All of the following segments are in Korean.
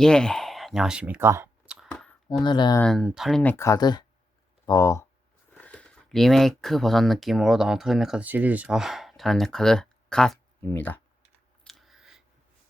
예, 안녕하십니까. 오늘은 털린넥 카드, 뭐, 리메이크 버전 느낌으로 나온 털린넥 카드 시리즈죠. 털린넥 카드 갓입니다.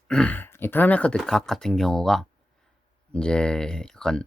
이 털린넥 카드 갓 같은 경우가, 이제 약간,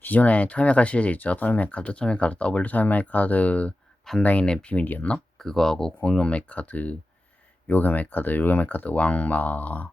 기존의 털린넥 카드 시리즈 있죠. 털린넥 카드, 털린넥 카드, W 털린넥 카드, 단다인의 비밀이었나? 그거하고 공룡맥 카드, 요괴맥 카드, 요괴맥 카드, 왕마,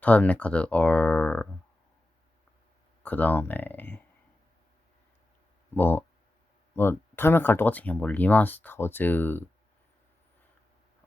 털린넥 카드, 얼, 그 다음에 뭐, 뭐, 털메칼 똑같은 게 뭐, 리마스터즈,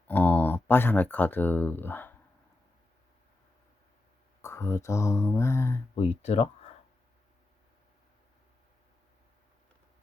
어, 빠샤메 카드, 그 다음에 뭐 있더라?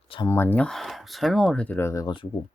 잠만요. 설명을 해드려야 돼가지고.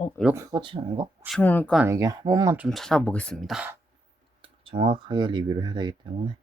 어, 이렇게 거? 혹시 모르니까 이게 한 번만 좀 찾아보겠습니다. 정확하게 리뷰를 해야 되기 때문에.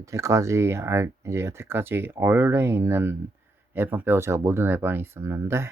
여태까지, 알, 이제 여태까지 얼에 있는 앱만 빼고 제가 모든 앱안이 있었는데,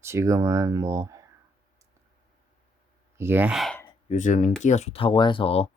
지금은 뭐, 이게 요즘 인기가 좋다고 해서,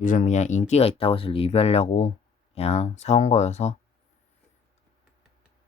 요즘 그냥 인기가 있다고 해서 리뷰하려고 그냥 사온 거여서,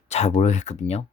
잘 모르겠거든요.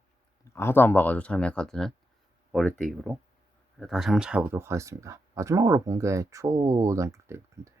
하도 안 봐가지고 털메 카드는 어릴 때 이후로 다시 한번 찾아보도록 하겠습니다. 마지막으로 본 게 초등학교 때 같은데.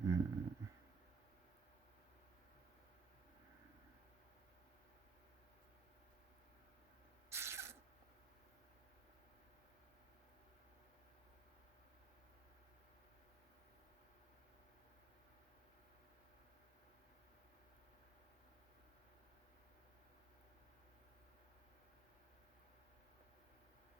음.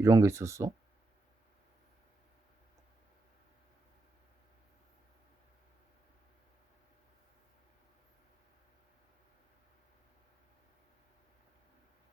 이런 게 있었어?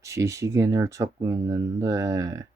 지식인을 찾고 있는데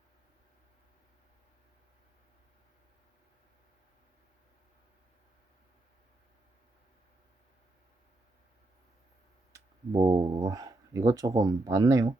뭐 이것저것 많네요.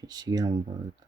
지식인 한번 봐야겠다.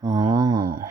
아,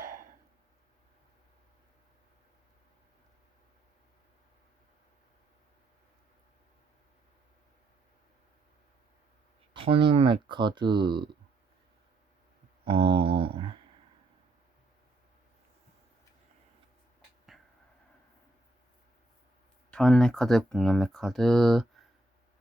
터닝 맥 카드, 어, 터닝맥 카드, 공룡맥 카드,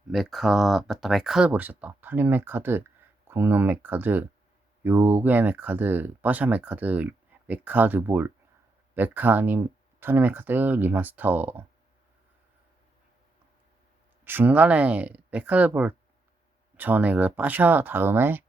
메카, 맞다, 메카드 버리셨다. 터닝맥 카드, 공룡맥 카드, 요괴 메카드, 빠샤 메카드, 메카드 볼, 메카님, 터니 메카드 리마스터. 중간에 메카드 볼 전에 그 빠샤 다음에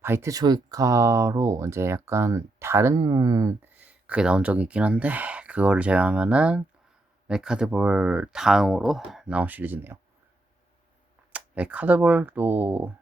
바이트 초이카로 이제 약간 다른 그게 나온 적이 있긴 한데 그거를 제외하면은 메카드볼 다음으로 나온 시리즈네요. 메카드볼도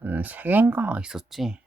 한 3개인가 있었지.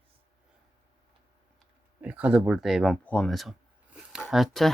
카드 볼 때만 포함해서. 하여튼,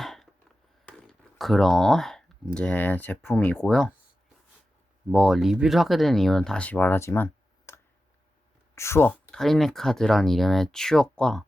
그런, 이제 제품이고요. 뭐, 리뷰를 하게 된 이유는 다시 말하지만, 추억, 타리네 카드란 이름의 추억과,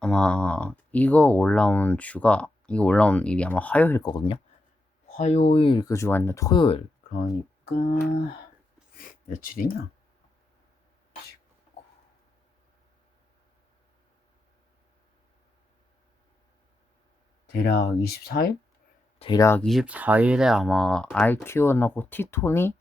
아마, 이거 올라온 주가, 이거 올라온 일이 아마 화요일 거거든요. 화요일 그 주가 있는 토요일. 그러니까, 며칠이냐? 대략 24일? 대략 24일에 아마 RQ1하고 티톤이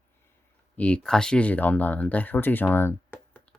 이 가시리즈 나온다는데 솔직히 저는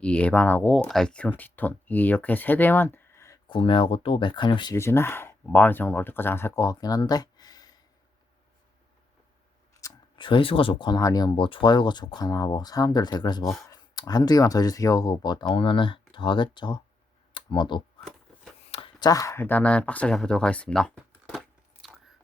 이 에반하고 RQ1 티톤 이렇게 세 대만 구매하고 또 메카닉 시리즈는 마음이 정 나올 때까지 안 살 것 같긴 한데. 조회수가 좋거나 아니면 뭐 좋아요가 좋거나 뭐 사람들 댓글에서 뭐 한두 개만 더 해주세요. 뭐 나오면은 더 하겠죠. 아마도. 자 일단은 박스를 잡도록 하겠습니다.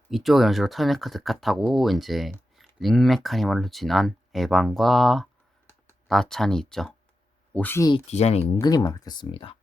이쪽 이런 식으로 털메카드 컷하고 이제 링메카니멀로 진한 에반과 나찬이 있죠. 옷이 디자인이 은근히 많이 바뀌었습니다.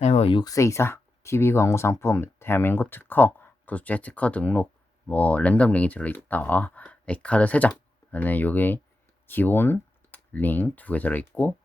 뭐 6세24 TV 광고 상품 대한민국 특허 국제 특허 등록 뭐 랜덤 링이 들어있다 네 카드 3장 그다음에 여기 기본 링 두 개 들어있고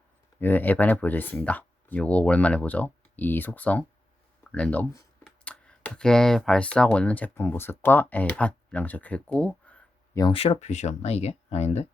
여기 에반에 보여져 있습니다 요거 오랜만에 보죠 이 속성 랜덤 이렇게 발사하고 있는 제품 모습과 에반 이랑 적혀있고 영시로 표시였나 이게? 아닌데?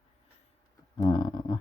어,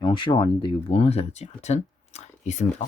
영시로 아닌데 이거 뭔 회사였지? 하여튼 있습니다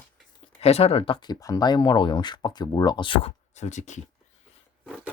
회사를 딱히 반다이모라고 영식밖에 몰라가지고 솔직히.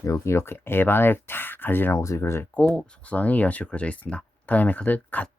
여기 이렇게 에반을 탁 가지라는 모습이 그려져 있고 속성이 식으로 그려져 있습니다. 다음에 카드 갓.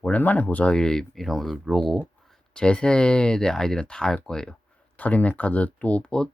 오랜만에 보죠 이, 이런 로고. 제 세대 아이들은 다 알 거예요. 터리메 카드 또봇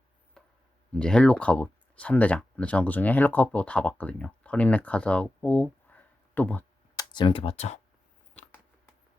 이제 헬로 카봇 3대장. 근데 저는 그 중에 헬로 카봇 빼고 다 봤거든요. 터리메 카드하고 또봇. 재밌게 봤죠?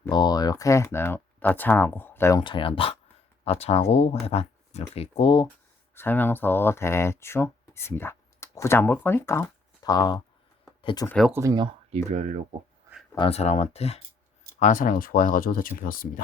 뭐 이렇게 나요 나찬하고 나영찬이란다. 나찬하고 에반. 이렇게 있고 설명서 대충 있습니다. 굳이 안 볼 거니까 다 대충 배웠거든요 리뷰하려고. 아는 사람한테 아는 사람이 좋아해가지고 대충 배웠습니다.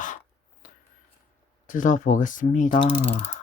뜯어보겠습니다.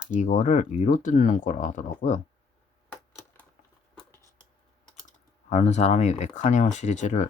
이거를 위로 뜯는 거라 하더라고요. 아는 사람이 메카니멀 시리즈를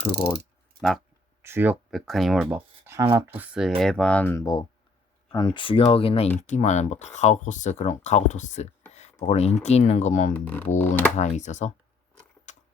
그거 막 주역 메카니멀 막 타나토스, 에반, 뭐 그런 주역이나 인기 많은 뭐 가오토스 그런 가오토스 뭐 그런 인기 있는 것만 모으는 사람이 있어서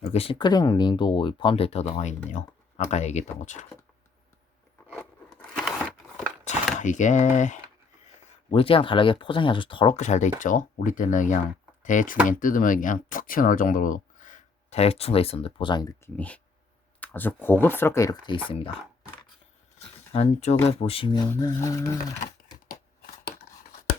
이렇게 시크링 링도 포함되어 나와 있네요. 아까 얘기했던 것처럼. 자 이게 우리 때랑 다르게 포장이 아주 더럽게 잘 돼 있죠. 우리 때는 그냥 대충 그냥 뜯으면 그냥 툭 튀어나올 정도로 대충 돼 있었는데 포장이 느낌이 아주 고급스럽게 이렇게 돼 있습니다. 안쪽에 보시면은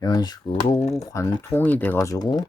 이런 식으로 관통이 돼가지고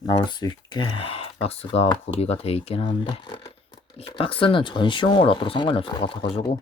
나올 수 있게 박스가 구비가 돼 있긴 한데 이 박스는 전시용으로 놔둬도 상관이 없을 것 같아가지고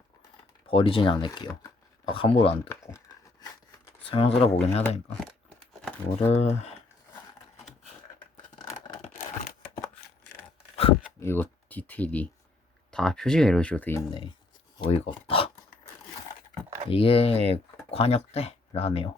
버리진 않을게요. 막 함부로 안 뜯고. 설명서를 보긴 해야 되니까. 이거를 이거 디테일이 다 표시가 이런 식으로 돼 있네. 어이가 없다. 이게 관역대라네요.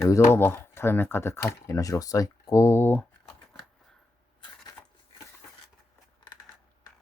여기도 뭐 타이밍 카드 컷 이런 식으로 써 있고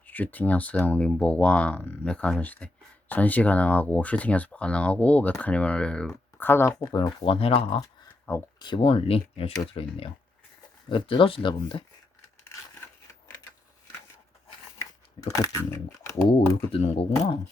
슈팅 연습용 림보관 메카니멀 시대. 전시 가능하고 슈팅 연습 가능하고 메카니멀 카드하고 뭐 보관해라. 하고 기본 링 이런 식으로 들어있네요. 이거 뜯어진다 본데 이렇게 뜯는 거. 오 이렇게 뜯는 거구나.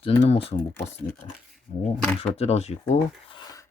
뜯는 모습은 못 봤으니까. 오 식으로 뜯어지고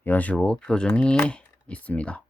이런 식으로 표준이 있습니다.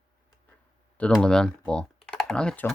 뜯어놓으면 뭐 편하겠죠?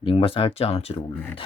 링 발사 할지 안 할지도 모르는데.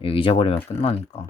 이거 잊어버리면 끝나니까.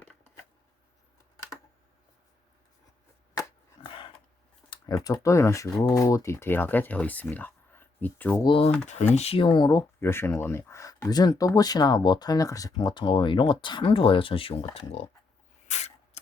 옆쪽도 이런 식으로 디테일하게 되어 있습니다 이쪽은 전시용으로 이러시는 거네요. 요즘 또봇이나 뭐 털네카르 제품 같은 거 보면 이런 거 참 좋아해요. 전시용 같은 거.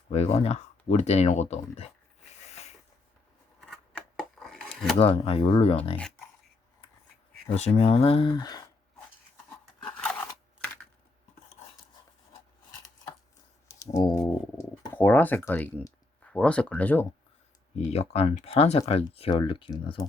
왜 이거냐? 우리 때는 이런 것도 없는데. 이건, 아, 요로 연해. 요즘에는, 오, 보라 색깔이, 보라 색깔이죠? 이 약간 파란 색깔 계열 느낌이 나서.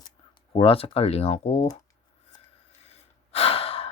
보라 색깔 링하고 하,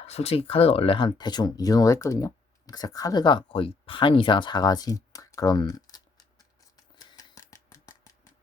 솔직히 카드가 원래 한 대충 이 정도 했거든요. 그래서 카드가 거의 반 이상 작아진 그런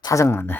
짜증나는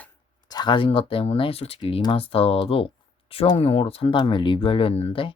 작아진 것 때문에 솔직히 리마스터도 추억용으로 산다면 리뷰하려 했는데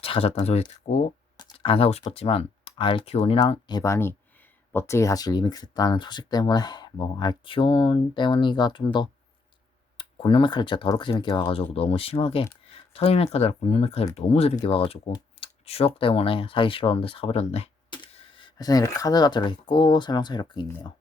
작아졌다는 소리 듣고 안 사고 싶었지만 알키온이랑 에반이 멋지게 다시 리믹스 됐다는 소식 때문에 뭐 알키온 때문이가 좀더 곤룡 메카를 진짜 더럽게 재밌게 봐가지고 너무 심하게 터미 메 카드랑 공룡 메 카드를 너무 재밌게 봐가지고 추억 때문에 사기 싫었는데 사버렸네. 그래서 이렇게 카드가 들어있고 설명서 이렇게 있네요.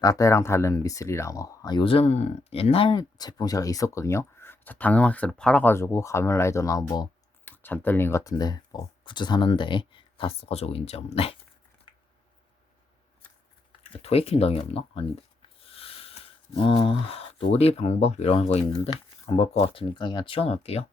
라떼랑 다른 미스리 라머. 아, 요즘 옛날 제품 제가 있었거든요. 당음악스를 팔아가지고 가면라이더나 뭐 잔떨림 같은데 뭐 굿즈 사는데 다 써가지고 이제 없네. 토이킹덤이 없나? 아닌데. 어, 놀이 방법 이런 거 있는데 안 볼 것 같으니까 그냥 치워놓을게요.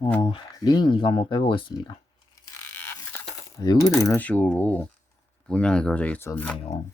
어, 링 이거 한번 빼보겠습니다. 아, 여기도 이런 식으로 문양이 그려져 있었네요.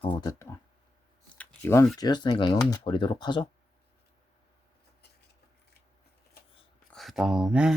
어, 됐다. 이건 찢었으니까 이건 버리도록 하죠. 그 다음에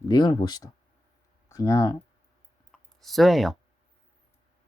링을 봅시다. 그냥 쇠예요.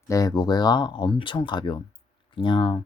네, 무게가 엄청 가벼운. 그냥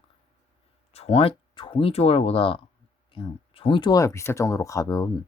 종이 종이 쪼갈보다 그냥 종이 쪼갈 비쌀 정도로 가벼운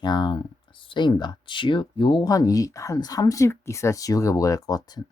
그냥 쇠입니다. 지우 요한 이 한 30 있어야 지우개 무게 될것 같은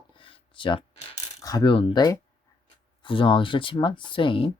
진짜 가벼운데 부정하기 싫지만 쇠인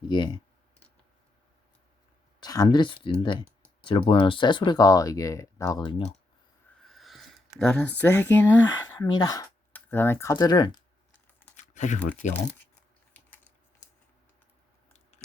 이게 잘 안 들릴 수도 있는데 들어보면 쇠 소리가 이게 나거든요. 나는 쇠기는 합니다. 그 다음에 카드를 살펴볼게요.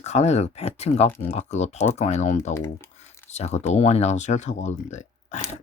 카드에서 그 배트인가 뭔가 그거 더럽게 많이 나온다고 진짜 그거 너무 많이 나와서 싫다고 하던데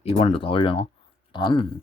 이번에도 나오려나? 난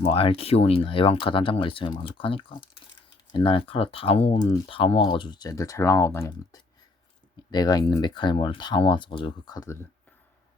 뭐 알키온이나 에반카드 한 장만 있으면 만족하니까 옛날에 카드 다 모은 다 모아가지고 진짜 애들 잘 나가고 다녔는데 내가 있는 메카니멀을 다 모았어가지고 그 카드를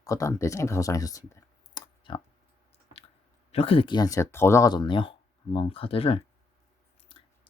그것도 한 4장이 5장 있었습니다 자 이렇게 느끼면 진짜 더 작아졌네요. 한번 카드를.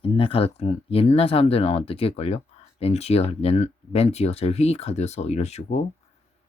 옛날 카드 공- 옛날 사람들은 아마 느낄걸요? 맨 뒤에가 맨, 맨 뒤에가 제일 희귀 카드여서 이런 식으로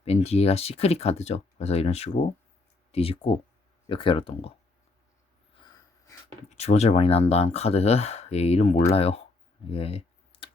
맨 뒤에가 시크릿 카드죠? 그래서 이런 식으로 뒤집고 이렇게 열었던 거. 주어질 많이 난다는 카드 예, 이름 몰라요. 예.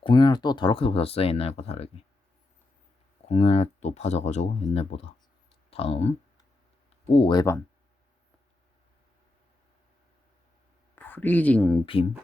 공연을 또 더럽게 보셨어요? 옛날과 다르게. 공연이 높아져가지고 옛날보다. 다음. 오 외반 프리징 빔?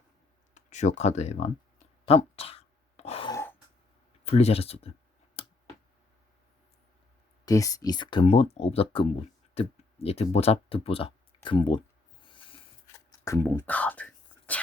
주요 카드 외반 다음 차. 블리자드 소드 This is 근본 오브 더 근본. 뜻, 예, 듣보자 듣보자. 근본. 근본 카드. 차.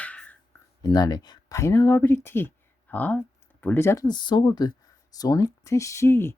옛날에 파이널 어빌리티 아 블리자드 소드 소닉 태시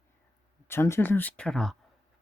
전체를 시켜라.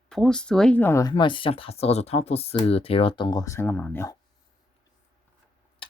포스트 웨이브 한말 시장 다 써가지고 타노토스 데려왔던 거 생각나네요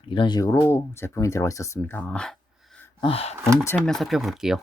이런 식으로 제품이 들어가 있었습니다. 아 본체 한번 살펴볼게요.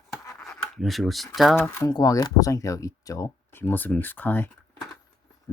이런 식으로 진짜 꼼꼼하게 포장이 되어 있죠. 뒷모습은 익숙하네.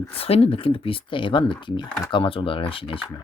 서 있는 느낌도 비슷해. 에반 느낌이야 약간만 좀 날라시내시면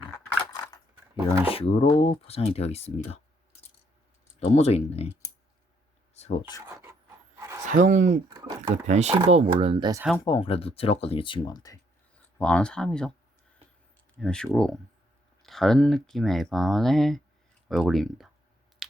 이런 식으로 포장이 되어 있습니다. 넘어져 있네. 세워주고. 사용 그 변신법은 모르는데 사용법은 그래도 들었거든요 친구한테. 뭐 아는 사람이죠. 이런 식으로 다른 느낌의 에반의 얼굴입니다.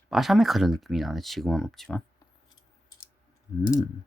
빠샤메 카드 느낌이 나네. 지금은 없지만. 음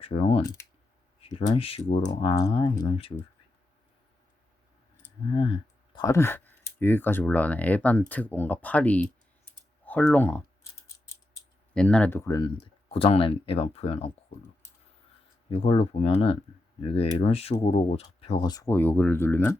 조형은 이런 식으로 아 이런 식으로. 아, 팔은 여기까지 올라가네. 에반 특 뭔가 팔이 헐렁하 옛날에도 그랬는데 고장난 에반 표현하고 그걸로. 이걸로 보면은 이게 이런 식으로 잡혀가지고 여기를 누르면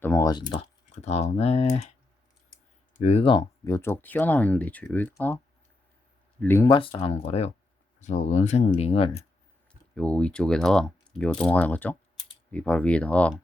넘어가진다 그 다음에 여기가 이쪽 튀어나와 있는데 있죠. 여기가 링 발사하는 거래요. 그래서 은색 링을 요 위쪽에다가 요 넘어가는 거죠? 이 바로 위에다가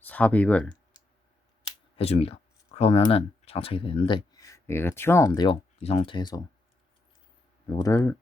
삽입을 해줍니다. 그러면은 장착이 되는데 여기가 튀어나온대요. 이 상태에서. 이거를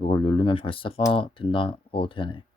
이걸 누르면 발사가 된다 어 되네. 뭐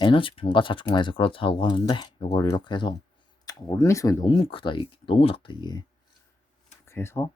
에너지 분가 자축만해서 그렇다고 하는데 이걸 이렇게 해서 어린이 손이 너무 크다 이게 너무 작다 이게 이렇게 해서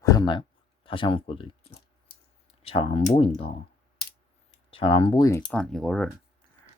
보셨나요? 다시 한번 보여드릴게요 잘 안 보인다 잘 안 보이니까 이거를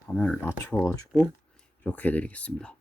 화면을 낮춰가지고 이렇게 해드리겠습니다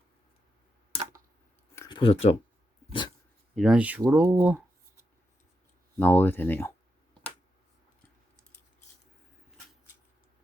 보셨죠? 이런 식으로 나오게 되네요.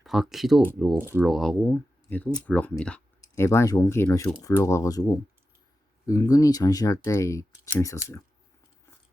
바퀴도 요거 굴러가고 얘도 굴러갑니다. 에반이 좋은 게 이런 식으로 굴러가가지고 은근히 전시할 때 재밌었어요.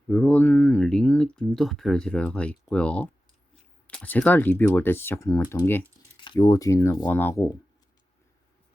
이런 링 느낌도 별 들어가 있고요. 제가 리뷰 볼 때 진짜 궁금했던 게 요 뒤는 원하고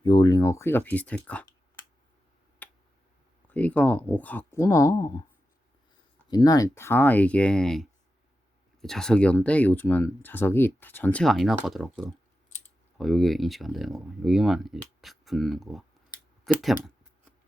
요 링하고 크기가 비슷할까? 크기가 오 같구나. 옛날에 다 이게 자석이었는데 요즘은 자석이 다 전체가 아니라고 하더라고요. 어, 여기 인식 안 되는 거. 여기만 이제 탁 붙는 거. 끝에만.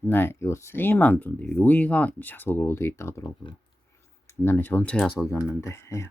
옛날에 요 세이만 던데 여기가 자석으로 돼 있다 하더라고요. 옛날에 전체 자석이었는데 에휴.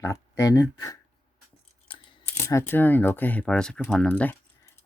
라떼는 하여튼 이렇게 해발을 살펴봤는데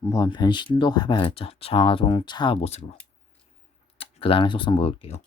한번 변신도 해봐야겠죠. 자동차 모습으로. 그 다음에 속성 보여볼게요.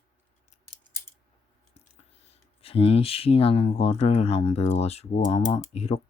변신하는 거를 안 배워가지고 아마 이렇게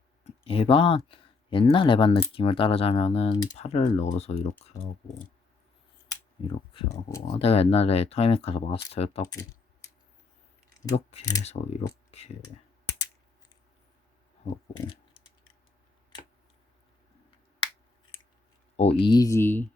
에반 옛날 에반 느낌을 따라자면은 팔을 넣어서 이렇게 하고 이렇게 하고. 아, 내가 옛날에 타이밍카서 마스터였다고. 이렇게 해서 이렇게 하고. 어 이지.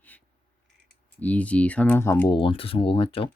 이지 설명서 안 보고 원투 성공했죠?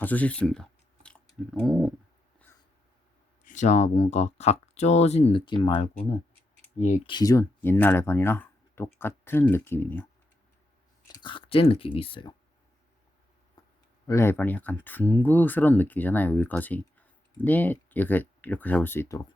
아주 쉽습니다. 오 진짜 뭔가 각져진 느낌 말고는 이 기존 옛날 에반이랑 똑같은 느낌이네요. 각진 느낌이 있어요. 원래 에반이 약간 둥그스러운 느낌이잖아요. 여기까지. 근데 이렇게 이렇게 잡을 수 있도록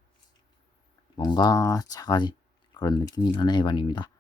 뭔가 작아진 그런 느낌이 나는 에반입니다.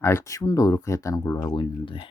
알키온도 이렇게 했다는 걸로 알고 있는데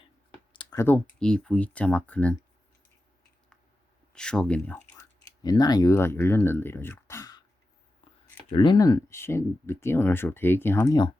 그래도 이 V자 마크는 추억이네요. 옛날에 여기가 열렸는데 이런 식으로 다 열리는 시 느낌은 이런 식으로 되어 있긴 하네요.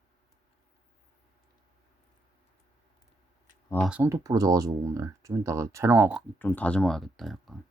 아 손톱 부러져가지고 오늘 좀 이따가 촬영하고 좀 다듬어야겠다 약간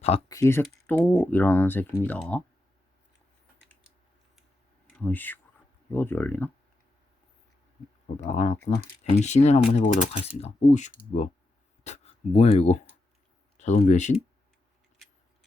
바퀴 색도 이런 색입니다. 식으로 이것도 열리나? 이거 막아놨구나. 변신을 한번 해보도록 하겠습니다. 오우씨 뭐야? 뭐야 이거? 자동 변신?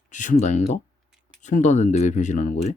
주션도 아닌가? 손도 안 되는데 왜 변신하는 거지?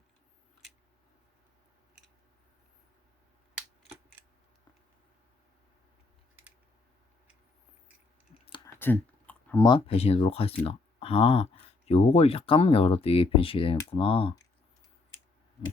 하여튼 한번 변신해보도록 하겠습니다. 아 요걸 약간만 열어도 이게 변신이 되겠구나.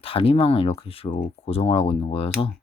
다리망은 이렇게 식으로 고정을 하고 있는 거여서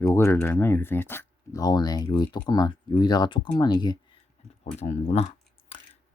요거를 열면 여기 중에 탁 나오네. 여기 조금만 여기다가 조금만 이게 바로 나오는구나.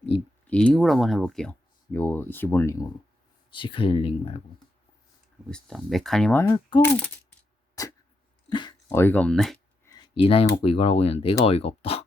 이 링으로 한번 해볼게요. 요 기본 링으로 시크릿 링 말고 하고 있다. 메카니멀 고 어이가 없네. 이 나이 먹고 이걸 하고 있는 내가 어이가 없다.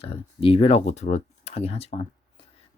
자 리뷰라고 들어 하긴 하지만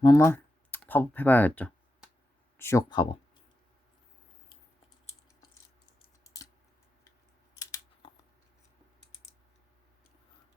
한번 팝업 해봐야겠죠. 추억 팝업.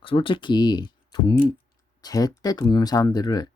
솔직히 동, 제 때 동료 사람들을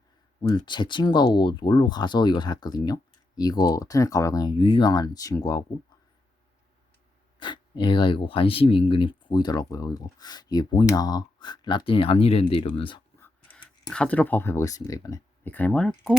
오늘 제 친구하고 놀러 가서 이거 샀거든요. 이거 트넷 가발 그냥 유유왕하는 친구하고. 얘가 이거 관심이 은근히 보이더라고요. 이거. 이게 뭐냐. 라틴이 안 이랬는데 이러면서. 카드로 팝 해보겠습니다 이번에. 메카니 말고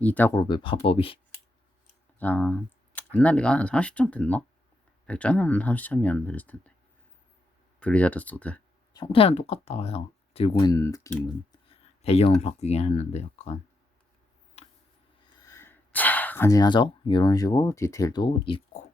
이따구로 왜 팝업이. 짠. 옛날에 한 30점 됐나? 100점이면 30점이었는데 됐을 텐데. 블리자드 소드. 형태는 똑같다 요 들고 있는 느낌은. 배경은 바뀌긴 했는데 약간. 자 간지나죠? 이런 식으로 디테일도 있고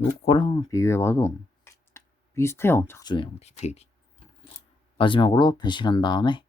요거랑 비교해봐도 비슷해요 작중이랑 디테일이 마지막으로 변신한 다음에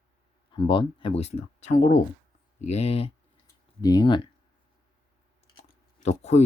한번 해보겠습니다 참고로 이게 링을 넣고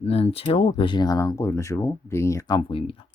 있는 채로 가능한 거 이런 식으로 링이 약간 보입니다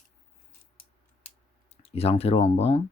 이 상태로 한번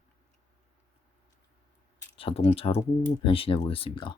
자동차로 변신해 보겠습니다.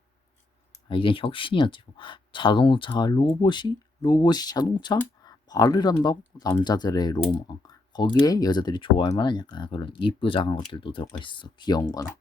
아, 이게 혁신이었지. 뭐. 자동차 로봇이 로봇이 자동차 말을 한다고 남자들의 로망. 거기에 여자들이 좋아할 만한 약간 그런 이쁘장한 것들도 들어가 있어. 귀여운 거나.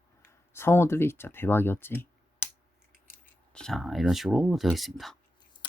성우들이 진짜 대박이었지. 자, 이런 식으로 되어 있습니다.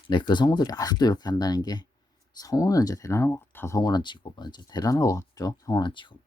네, 그 성우들이 아직도 이렇게 한다는 게 성우는 이제 대단한 것 같아. 성우란 직업은 진짜 대단한 것 같죠. 성우란 직업.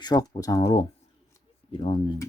추억 보장으로 이런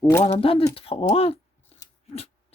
우와 안돼 와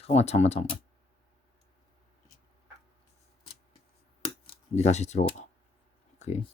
잠깐만 잠만 잠만 니 다시 들어가. 오케이.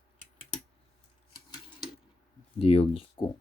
니 여기 있고.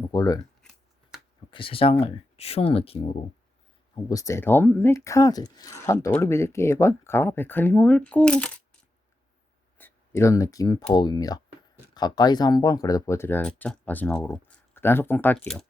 요거를 이렇게 세 장을 추억 느낌으로 하고 셋업 메카드 한 떠올리 믿을게 반 가라 베카리 먹고 이런 느낌 파워입니다. 가까이서 한번 그래도 보여드려야겠죠? 마지막으로 그 다음에 속성 깔게요.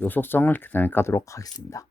요 속성을 그 다음에 까도록 하겠습니다.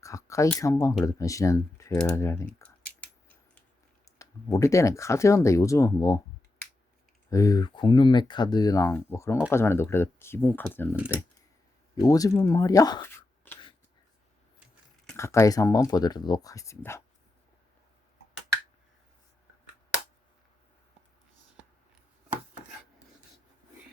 가까이서 한번 그래도 변신은 되어야 되니까 우리 때는 카드였는데 요즘은 뭐 에휴 공룡맥 카드랑 뭐 그런 것까지만 해도 그래도 기본 카드였는데 요즘은 말이야 가까이서 한번 보여드리도록 하겠습니다.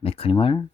메카니멀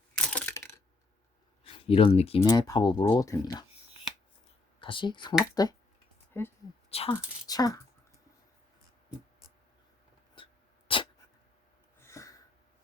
이런 느낌의 팝업으로 됩니다. 다시 삼각대 차, 차.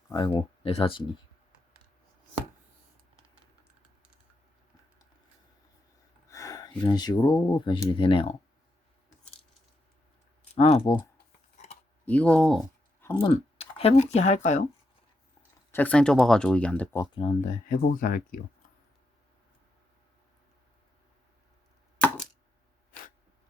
아이고, 내 사진이. 이런 식으로 변신이 되네요. 아, 뭐, 이거 한번 해보기 할까요? 책상이 좁아가지고 이게 안 될 것 같긴 한데, 해보기 할게요.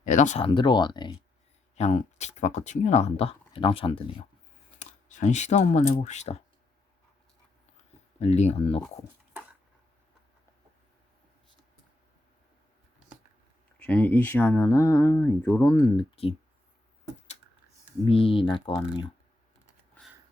애당초 안 들어가네. 그냥 틱 맞고 튕겨나간다? 애당초 안 되네요. 전 시도 한번 해봅시다. 링 안 넣고. 전시 하면은 요런 느낌이 날 것 같네요.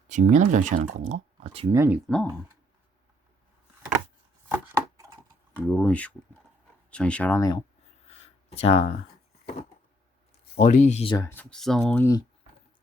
뒷면을 전시하는 건가? 아, 뒷면이구나. 요런 식으로 전시하라네요. 자, 어린 시절 속성이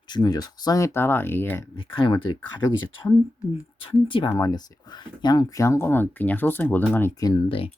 중요하죠. 속성에 따라 이게 메카니멀들이 가격이 진짜 천, 천지발만이었어요. 그냥 귀한 거면 그냥 속성이 뭐든 간에 귀했는데,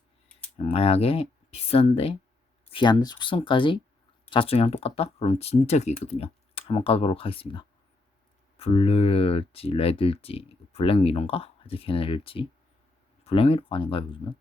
만약에 비싼데, 귀한데 속성까지 자중이랑 똑같다? 그럼 진짜 귀거든요. 한번 까보도록 하겠습니다. 블루일지, 레드일지, 블랙미러인가? 아직 걔네일지. 블랙미러가 아닌가요, 요즘은?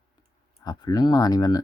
아, 블랙만 아니면은,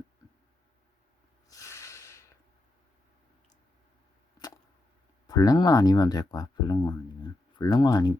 블랙만 아니면 될 거야. 블랙만 아니면. 블랙만 아니면.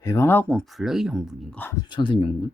배반하고 블랙 영분인가? 천생 영분?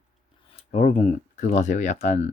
여러분, 그거 아세요? 약간,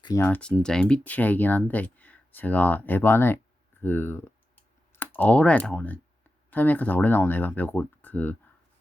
그냥 진짜 MBTI이긴 한데, 제가 에반을, 그, 어울에 나오는, 타이메이커에서 어울에 나오는 에반 빼고, 그,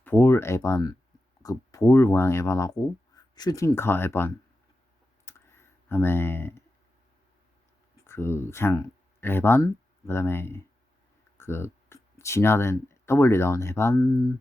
볼 에반, 그, 볼 모양 에반하고, 슈팅카 에반, 그 다음에, 그, 그냥, 에반, 그 다음에 그 진화된 W 나온 에반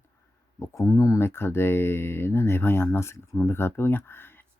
뭐 공룡 메카드는 에반이 안 나왔으니까 공룡 메카드 빼고 그냥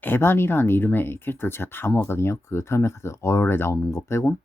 에반이라는 이름의 캐릭터를 제가 다 모았거든요. 그 메카드 얼에 나오는 거 빼곤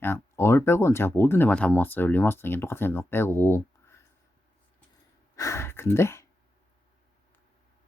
그냥 얼 빼고는 제가 모든 에반 다 모았어요 리마스터 그냥 똑같은 거 빼고 근데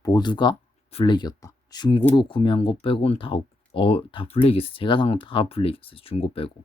모두가 블랙이었다 중고로 구매한 거 빼곤 다, 어, 다 블랙이었어요 제가 산 건 다 블랙이었어요 중고 빼고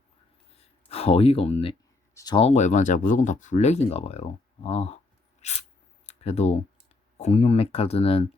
어이가 없네. 저런 거 에반 제가 무조건 다 블랙인가 봐요. 아. 그래도 공룡 메카드는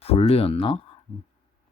블루였나?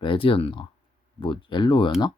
레드였나? 뭐 옐로우였나?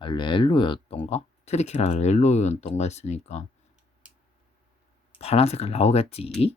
아, 옐로우였던가? 트리케라 옐로우였던가 했으니까 파란 색깔 나오겠지?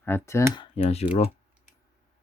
하여튼 이런 식으로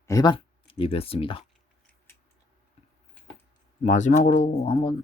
에반 리뷰했습니다. 마지막으로 한번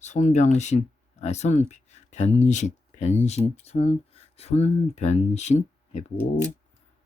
손병신 아니 손 변신 변신 손 손변신 해보고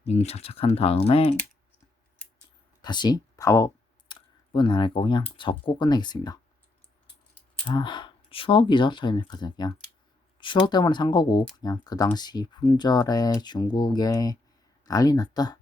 링 착착한 다음에 다시 밥업 은 안 할거 그냥 적고 끝내겠습니다. 아 추억이죠 저희네까지 그냥 추억 때문에 산 거고 그냥 그 당시 품절에 중국에 난리 났다.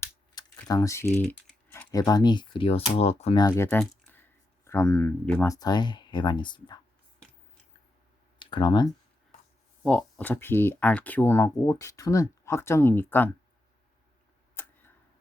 그 당시 에반이 그리워서 구매하게 된 그런 리마스터의 에반이었습니다. 그러면 뭐 어차피 알키온하고 T2는 확정이니까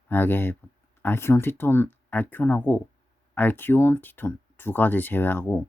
만약에 알키온 티톤 알키온하고 알키온 티톤 두 가지 제외하고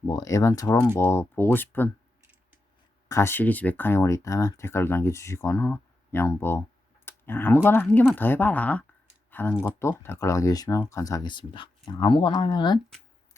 뭐 에반처럼 뭐 보고 싶은 가 시리즈 메카니멀이 있다면 댓글로 남겨주시거나 그냥 뭐 그냥 아무거나 한 개만 더 해봐라 하는 것도 댓글 남겨주시면 감사하겠습니다. 그냥 아무거나 하면은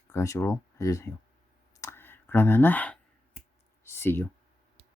그런 식으로 해주세요. 그러면은 see you.